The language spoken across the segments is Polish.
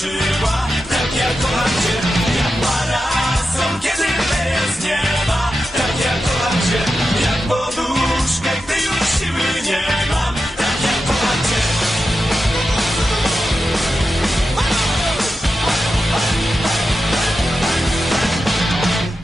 skończyła Tak ja kocham cię. Jak parasol, kiedy leje z nieba Tak ja kocham cię. Jak poduszkę, gdy już siły nie mam Tak ja kocham cię.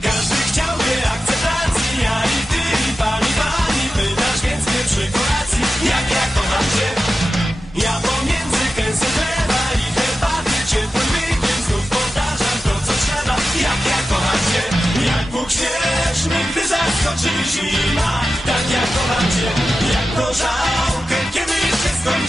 Każdy chciałby akceptacji, ja i ty, i pani, pani Pytasz więc mnie przy kolacji, jak ja kocham cię Ja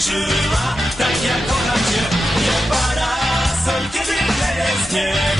skończyła Tak ja kocham cię, jak parasol Kiedy leje z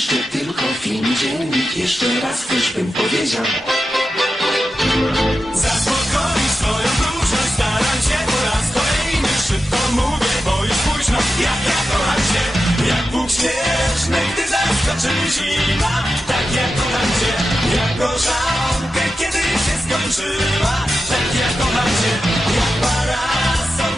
Jeszcze tylko film, dziennik Jeszcze raz też bym powiedział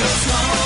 Jak rozmowy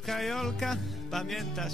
Jolka, Jolka, pamiętasz?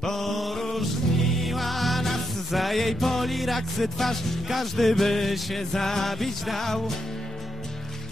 Poróżniła nas za jej poliraksy twarz. Każdy by się zabić dał.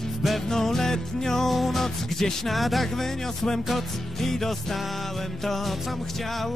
W pewną letnią noc Gdzieś na dach wyniosłem koc I dostałem to, com chciał.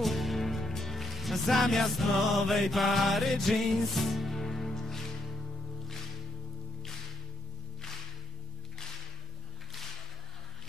Zamiast nowej pary jeans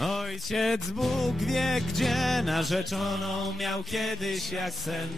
Ojciec Bóg wie gdzie narzeczoną miał kiedyś jak sen.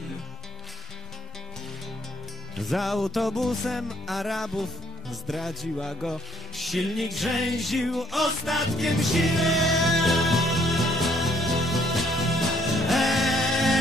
Za autobusem Arabów zdradziła go. Silnik rzęził ostatkiem siły.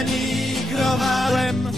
Emigrowałem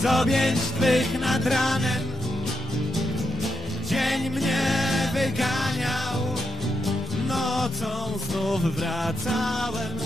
z objęć twych nad ranem. Dzień mnie wyganiał Nocą znów wracałem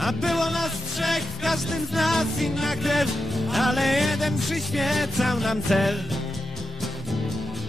A było nas trzech, w każdym z nas inna krew Ale jeden przyświecał nam cel.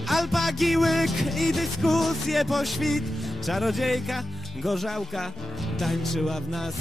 Alpagi łyk i dyskusje po świt Czarodziejka, gorzałka tańczyła w nas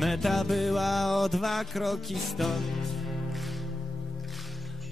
Meta była o dwa kroki stąd.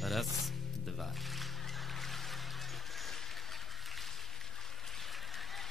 Raz,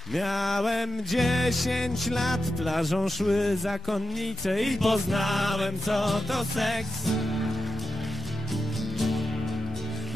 Miałem dziesięć lat, plażą szły zakonnice i poznałem co to seks.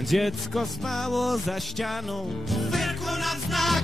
Dziecko spało za ścianą, wyrkło na znak.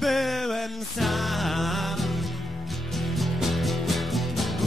Byłem sam.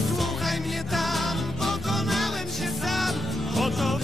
Słuchaj mnie tam, pokonałem się sam. Oto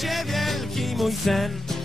się wielki mój sen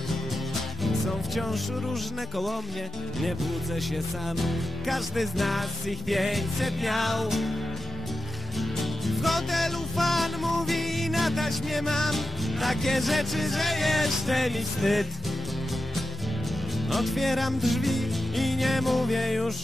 wciąż różne koło mnie. Nie budzę się sam. Każdy z nas ich 500 miał. W hotelu fan mówi Na taśmie mam. Takie rzeczy, że jeszcze mi wstyd. Otwieram drzwi i nie mówię już.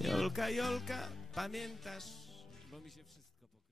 Jolka, Jolka, pamiętasz? Bo mi się wszystko pokręci.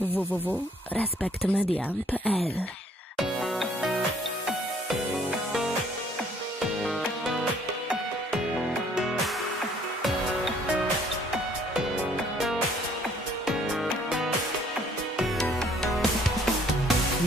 www.respektmedia.pl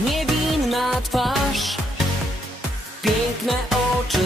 Niewinna twarz, piękne oczy,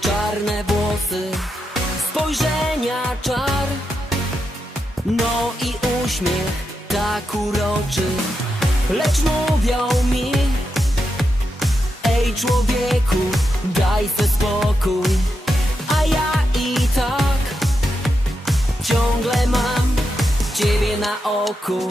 czarne włosy, spojrzenia czar, no i uśmiech tak uroczy. Lecz mówią mi, ej człowieku, daj se spokój, a ja i tak ciągle mam ciebie na oku.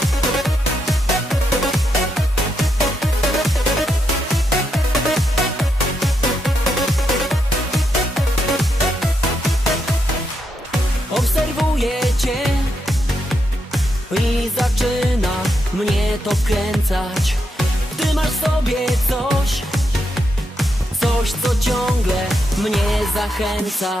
Coś co ciągle mnie zachęca.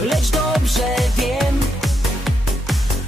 Lecz dobrze wiem,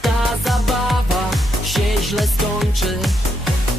ta zabawa się źle skończy.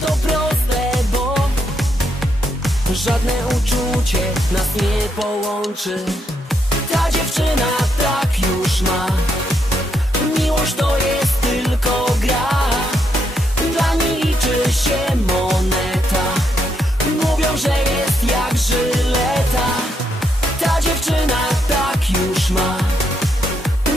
To proste, bo żadne uczucie nas nie połączy. Ta dziewczyna tak już ma Miłość to jest tylko gra Dla niej liczy się moneta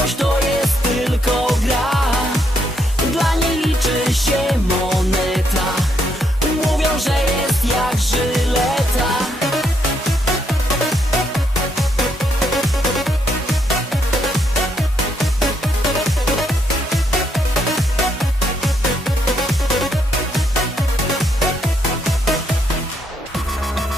Miłość to jest